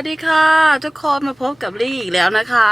วัสดีค่ะ ทุกคนมาพบกับลี่อีกแล้วนะคะ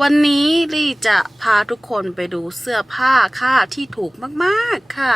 วันนี้ลี่จะพาทุกคนไปดูเสื้อผ้าค่าที่ถูกมากๆค่ะ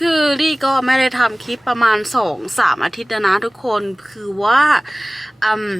คือลี่ก็ไม่ได้ทำคลิปประมาณสองสามอาทิตย์นะทุกคนคือว่าอืม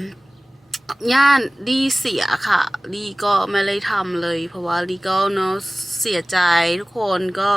ย่านดีเสียค่ะลี่ก็ไม่ได้ทำเลย เพราะว่าลี่ก็เนาะเสียใจทุกคนก็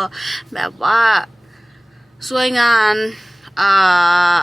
แบบว่าช่วยงานอ่า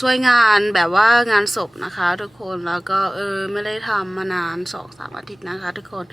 ช่วยงานแบบว่างานศพนะคะ ทุกคนแล้วก็เออไม่ได้ทำมานานสองสามอาทิตย์นะคะ ทุกคน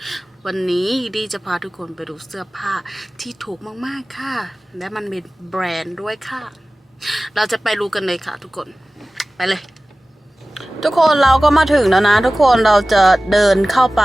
วันนี้ดีจะพาทุกคนไปดูเสื้อผ้าที่ถูกมากๆค่ะ และมันเป็นแบรนด์ด้วยค่ะ เราจะไปดูกันเลยค่ะทุกคนไปเลย ทุกคนเราก็มาถึงแล้วนะ ทุกคนเราจะเดินเข้าไป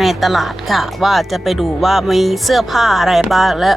ในตลาดค่ะ ว่าจะไปดูว่ามีเสื้อผ้าอะไรบ้างและ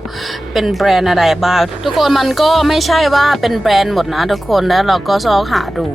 เป็นแบรนด์อะไรบ้าง ทุกคนมันก็ไม่ใช่ว่าเป็นแบรนด์หมดนะ ทุกคนแล้วเราก็ซองหาดู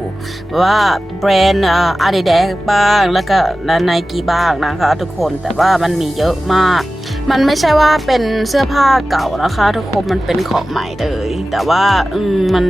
ว่าแบรนด์อาดิดาสบ้างแล้วก็ไนกี้บ้างนะคะ ทุกคนแต่ว่ามันมีเยอะมาก มันไม่ใช่ว่าเป็นเสื้อผ้าเก่านะคะ ทุกคนมันเป็นของใหม่เลย แต่ว่าอืมมัน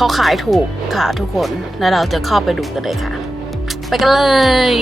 เขาขายถูกค่ะทุกคนแล้วเราจะเข้าไปดูกันเลยค่ะ ไปกันเลย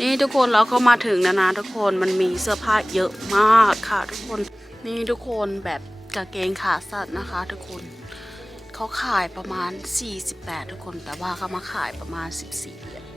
นี่ทุกคนเราก็มาถึงแล้วนะทุกคนมันมีเสื้อผ้าเยอะมากค่ะ ทุกคนนี่ทุกคนแบบกางเกงขาสั้นนะคะ ทุกคนเขาขายประมาณ 48 ทุกคน แต่ว่าเขามาขายประมาณ 14เหรียญ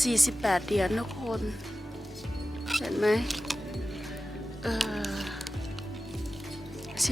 48 เหรียญทุกคน เห็นไหมเออ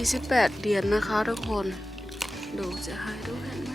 48 เหรียญนะคะทุกคน ดูจะให้ดูเห็นไหม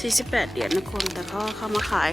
48 เหรียญทุกคน แต่เขาเข้ามาขาย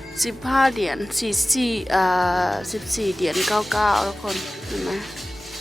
15 เหรียญ44อ่า14 เหรียญ99ทุกคน เห็นไหม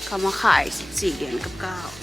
เขามาขาย 14 เหรียญกับ9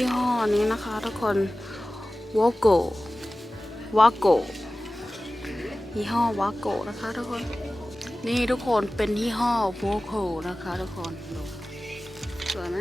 ยี่ห้อนี้นะคะทุกคนวอโกวาโกยี่ห้อวาโกนะคะทุกคน นี่ทุกคนเป็นยี่ห้อวอโกนะคะทุกคนดูสวยไหม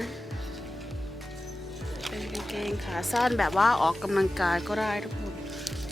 เป็นกางเกงขาสั้นแบบว่าออกกำลังกายก็ได้ทุกคน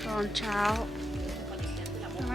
ตอนเช้าใช่ไหม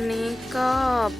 อันนี้ก็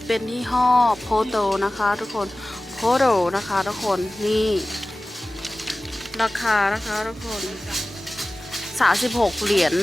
เป็นยี่ห้อโพโตนะคะทุกคนโพโตนะคะทุกคนนี่ราคานะคะทุกคน36เหรียญ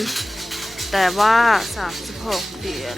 แต่ว่า36เหรียญ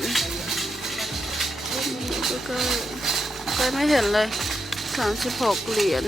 ก็ก็ก็ไม่เห็นเลย36เหรียญ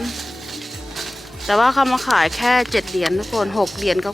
แต่ว่าเขามาขายแค่7เหรียญทุกคน6เหรียญ99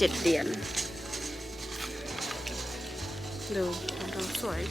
7เหรียญดู สวย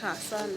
ขาสั้น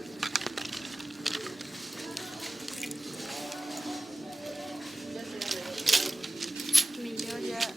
มีเยอะแยะ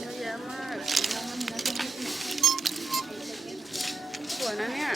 เยอะแยะมาก สวยนะเนี่ย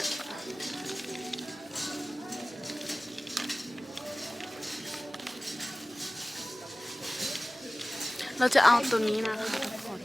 เราจะเอาตัวนี้นะคะทุกคน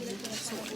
สวย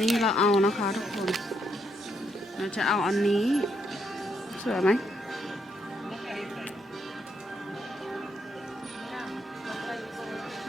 นี่เราเอานะคะทุกคน เราจะเอาอันนี้ สวยไหม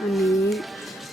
อันนี้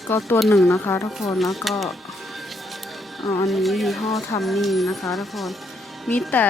ก็ตัวหนึ่งนะคะทุกคนแล้วก็เอาอันนี้ยี่ห้อทัมมี่นะคะทุกคน มีแต่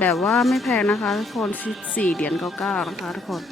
แบบว่าไม่แพงนะคะทุกคนสี่เหรียญเก้าเก้านะคะทุกคน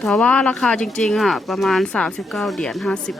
แต่ว่าราคาจริงๆอะประมาณสามสิบเก้าเหรียญห้าสิบ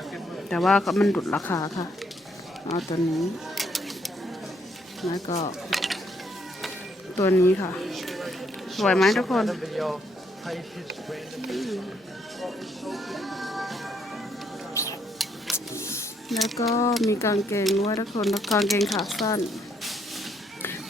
แต่ว่าก็มันดุดราคาค่ะ เอาตัวนี้ แล้วก็ ตัวนี้ค่ะ สวยไหมทุกคน แล้วก็มีกางเกงด้วยทุกคนกางเกงขาสั้น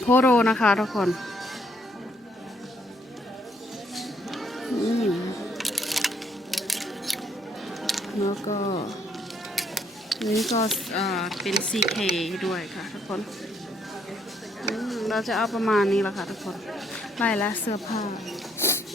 โพโรนะคะทุกคนแล้วก็ นี่ก็เป็น CK ด้วยค่ะทุกคน เราจะเอาประมาณนี้และค่ะทุกคนไล่และเสื้อผ้า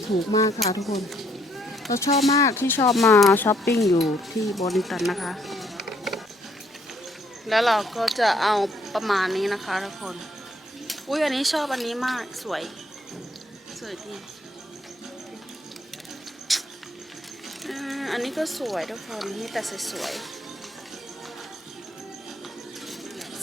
ถูกมากค่ะทุกคน เราชอบมากที่ชอบมาช้อปปิ้งอยู่ที่บริตันนะคะ แล้วเราก็จะเอาประมาณนี้นะคะทุกคน อุ้ยอันนี้ชอบอันนี้มากสวย สวยดีอันนี้ก็สวยทุกคนนี่แต่สวยๆ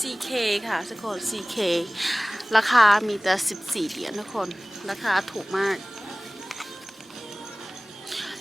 CK ค่ะทุกคน CK ราคามีแต่ 14 เหรียญทุกคน ราคาถูกมาก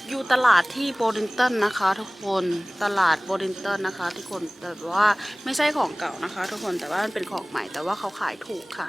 อยู่ตลาดที่โบริงตันนะคะทุกคน ตลาดโบริงตันนะคะ ทุกคน แต่ว่าไม่ใช่ของเก่านะคะ ทุกคน แต่ว่ามันเป็นของใหม่ แต่ว่าเขาขายถูกค่ะ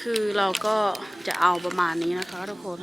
คือเราก็จะเอาประมาณนี้นะคะ ทุกคน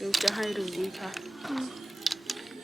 ดูจะให้ดูนี่ค่ะอืม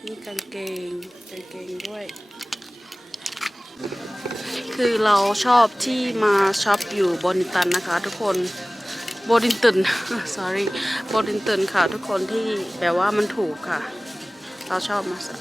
นี่กางเกงกางเกงด้วย คือเราชอบที่มาช็อปอยู่บริงตันนะคะ ทุกคนบดินตัน sorry บดินตันค่ะ ทุกคนที่แบบว่ามันถูกค่ะ เราชอบมาสั่ง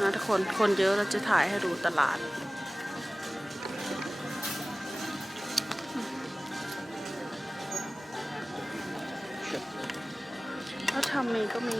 นะทุกคนคนเยอะเราจะถ่ายให้ดูตลาดแล้วทำมีก็มี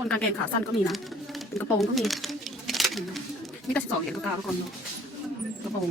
คนกางเกงขาสั้นก็มีนะกระโปรงก็มีนี่ก็สิบสองเหรียญก็เก้าทุกคนดูกระโปรง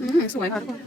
อืมสวยค่ะทุกคน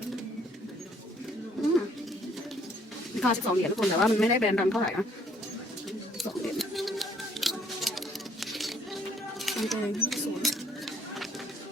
ราคาสิบสองเหรียญทุกคน แต่ว่ามันไม่ได้แบรนด์ดังเท่าไหร่นะสองเหรียญกางเกงสวย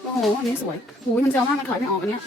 โอ้โห อันนี้สวยหูยมันเจ๋งมาก มันขายไม่ออกอันเนี้ย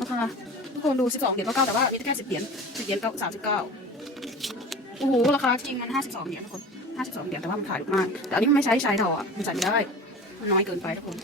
ราคา กคนดู12เหรียญก็เก้าแต่ว่ามีแค่10เหรียญ10เหรียญก็39โอ้โหราคาจริงมัน52เหรียญทุกคน52เหรียญแต่ว่ามันขายถูกมากแต่อันนี้มันไม่ใช้ชายทออะมันใส่ไม่ได้มันน้อยเกินไปทุกคน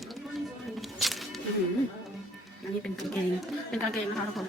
อันนี้เป็นกางเกงเป็นกางเกงนะคะทุกคน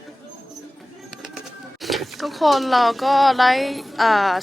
ทุกคนเราก็ได้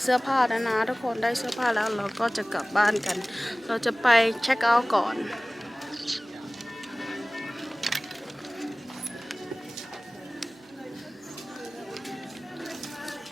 เสื้อผ้าแล้วนะ ทุกคนได้เสื้อผ้าแล้วเราก็จะกลับบ้านกัน เราจะไปเช็คเอาท์ก่อน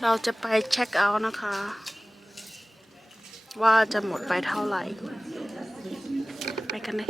เราจะไปเช็คเอาท์นะคะ ว่าจะหมดไปเท่าไหร่ ไปกันเลย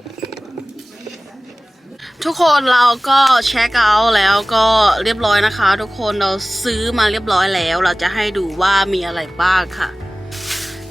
ทุกคนเราก็เช็คเอาท์แล้วก็เรียบร้อยนะคะ ทุกคนเราซื้อมาเรียบร้อยแล้ว เราจะให้ดูว่ามีอะไรบ้างค่ะ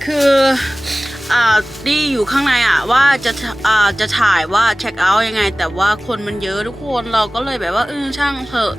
คืออ่าดีอยู่ข้างในอะว่าจะอ่าจะถ่ายว่าเช็คเอาท์ยังไง แต่ว่าคนมันเยอะทุกคนเราก็เลยแบบว่าเออช่างเถอะ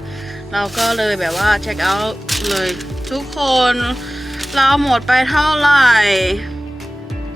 เราก็เลยแบบว่าเช็คเอาท์เลย ทุกคนเราหมดไปเท่าไหร่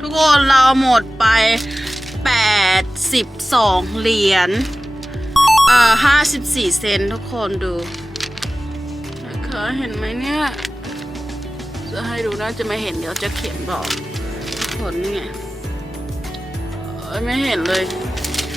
ทุกคนเราหมดไป 82 เหรียญอ่า54 เซนทุกคนดูนะคะเห็นไหมเนี่ย จะให้ดูน่าจะไม่เห็นเดี๋ยวจะเขียนบอกผลนี่ไงไม่เห็นเลย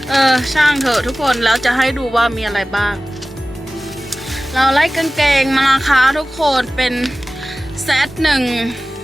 เออช่างเถอะทุกคนแล้วจะให้ดูว่ามีอะไรบ้าง เราไล่กางเกงมานะคะทุกคนเป็นเซตหนึ่ง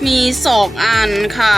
มีสองอันค่ะ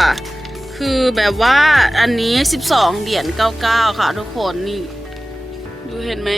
คือแบบว่าอันนี้ 12 เหรียญ99 ค่ะทุกคนนี่ ดูเห็นไหม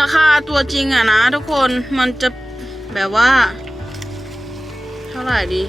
ราคาตัวจริงอะนะทุกคนมันจะแบบว่า เท่าไหร่ดี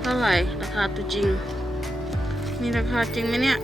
เท่าไหร่ราคาตัวจริง มีราคาจริงไหมเนี่ย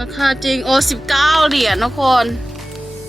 ราคาจริงโอ้สิบเก้าเหรียญทุกคน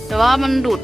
แต่ว่ามันดุด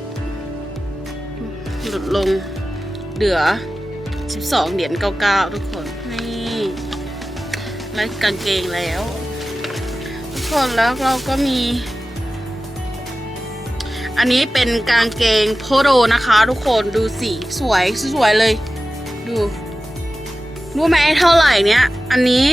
หลุดลงเหลือ 12 เหรียญ99 ทุกคน นี่ไล่กางเกงแล้ว ทุกคนแล้วเราก็มี อันนี้เป็นกางเกงโพโรนะคะ ทุกคนดูสีสวยสวยเลย ดูรู้ไหมเท่าไหร่เนี้ย อันนี้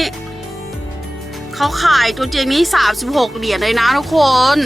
เขาขายตัวจริงนี้ 36 เหรียญเลยนะทุกคน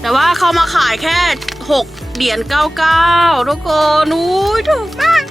แต่ว่าเขามาขายแค่ 6เหรียญ99ทุกคนอุ้ยถูกมาก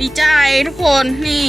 ดีใจทุกคนนี่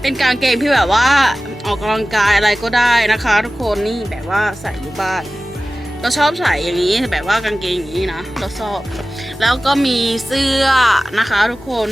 เป็นกางเกงที่แบบว่าออกกำลังกายอะไรก็ได้นะคะ ทุกคนนี่แบบว่าใส่อยู่บ้านเราชอบใส่อย่างนี้แบบว่ากางเกงอย่างนี้นะเราชอบ แล้วก็มีเสื้อนะคะ ทุกคน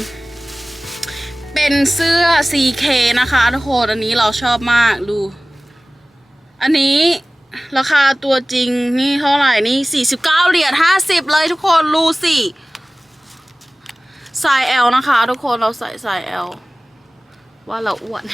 เป็นเสื้อ CK นะคะ ทุกคนอันนี้เราชอบมากดู อันนี้ ราคาตัวจริงนี่เท่าไหร่นี่49เก้าเหรียญ50เลยทุกคนรูสิไซส์ L นะคะ ทุกคนเราใส่ไซส์ L ว่าเราอ้วน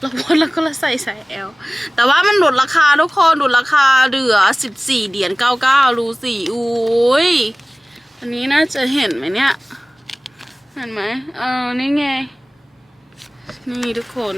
เราอ้วนแล้วก็เราใส่ไซส์ L แต่ว่ามันหลุดราคาทุกคนหลุดราคาเหลือ14เหรียญ99รูสิอุ้ยอันนี้น่าจะเห็นไหมเนี่ยเห็นไหมเออนี่ไง นี่ทุกคน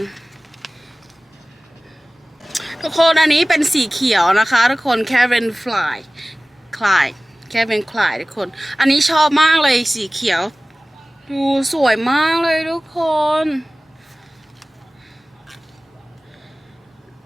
ทุกคนอันนี้เป็นสีเขียวนะคะ ทุกคนแคเวนฟลายคลายแคเวนคลายทุกคน อันนี้ชอบมากเลยสีเขียว ดูสวยมากเลยทุกคน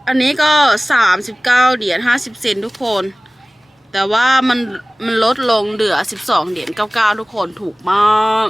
อันนี้ก็39เหรียญ50เซนทุกคน แต่ว่ามันมันลดลงเหลือ12เหรียญ99ทุกคนถูกมาก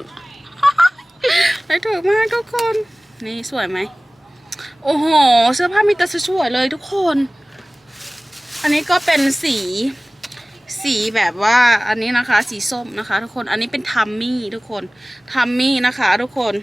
ไถูกมากทุกคน นี่สวยไหม โอ้โห เสื้อผ้ามีแต่สวยๆเลยทุกคน อันนี้ก็เป็นสี สีแบบว่าอันนี้นะคะ สีส้มนะคะ ทุกคน อันนี้เป็นทัมมี่ทุกคน ทัมมี่นะคะ ทุกคน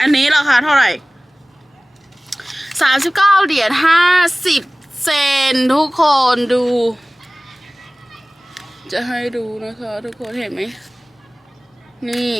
อันนี้ราคาเท่าไหร่สามสิบเก้าเหรียญห้าสิบเซนทุกคนดู จะให้ดูนะคะ ทุกคนเห็นไหมนี่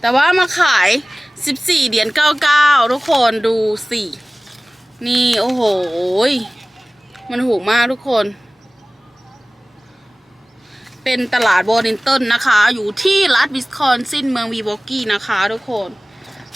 แต่ว่ามาขาย 14 เหรียญ99 ทุกคนดูสิ นี่โอ้โห มันถูกมากทุกคน เป็นตลาดโบนินตันนะคะ อยู่ที่รัฐวิสคอนซินเมืองวีวอกกี้นะคะทุกคน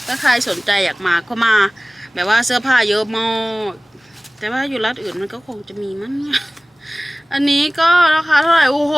ถ้าใครสนใจอยากมาก็มา แบบว่าเสื้อผ้าเยอะมากแต่ว่าอยู่รัฐอื่นมันก็คงจะมีมั้งเนี่ยอันนี้ก็ราคาเท่าไหร่ โอ้โห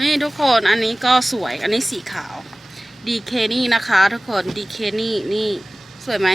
นี่ทุกคนอันนี้ก็สวยอันนี้สีขาวดีเคนี่นะคะ ทุกคนดีเคนี่นี่ สวยไหม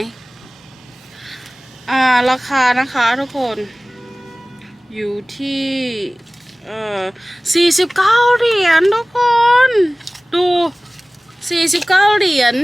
อ่าราคานะคะทุกคน อยู่ที่เอ่อสี่สิบเก้าเหรียญทุกคน ดูสี่สิบเก้าเหรียญ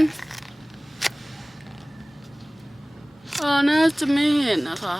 เออน่าจะไม่เห็นนะคะ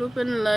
รู้เป็นอะไร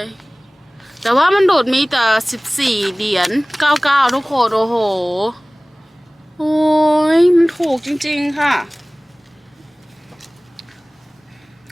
แต่ว่ามันโดดมีแต่สิบสี่เหรียญเก้าเก้าทุกคน โอ้โห โอ้ยมันถูกจริง ๆ ค่ะ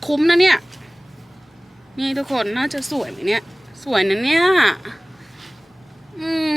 คุ้มนะเนี่ย นี่ทุกคนน่าจะสวยไหมเนี่ย สวยนะเนี่ย อืม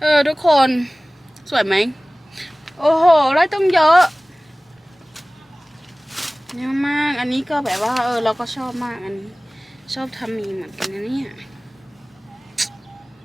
เออ ทุกคน สวยไหม โอ้โหได้ต้องเยอะเยอะมาก อันนี้ก็แบบว่า เออ เราก็ชอบมากอันนี้ ชอบทำมีเหมือนกันนะเนี่ย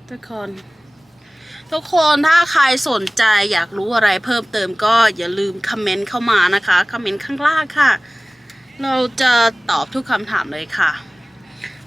ทุกคน ทุกคนถ้าใครสนใจอยากรู้อะไรเพิ่มเติมก็อย่าลืมคอมเมนต์เข้ามานะคะคอมเมนต์ข้างล่างค่ะ เราจะตอบทุกคำถามเลยค่ะ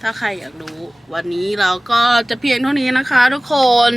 ถ้าใครอยากรู้ วันนี้เราก็จะเพียงเท่านี้นะคะ ทุกคน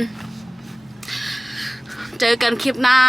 เจอกันคลิปหน้า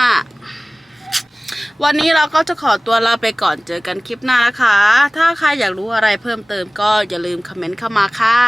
วันนี้เราก็จะขอตัวลาไปก่อนเจอกันคลิปหน้านะคะ ถ้าใครอยากรู้อะไรเพิ่มเติมก็อย่าลืมคอมเมนต์เข้ามาค่ะ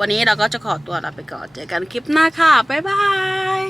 วันนี้เราก็จะขอตัวลาไปก่อนเจอกันคลิปหน้าค่ะบ๊ายบาย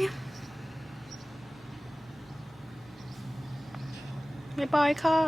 ไม่ปล่อยค่ะ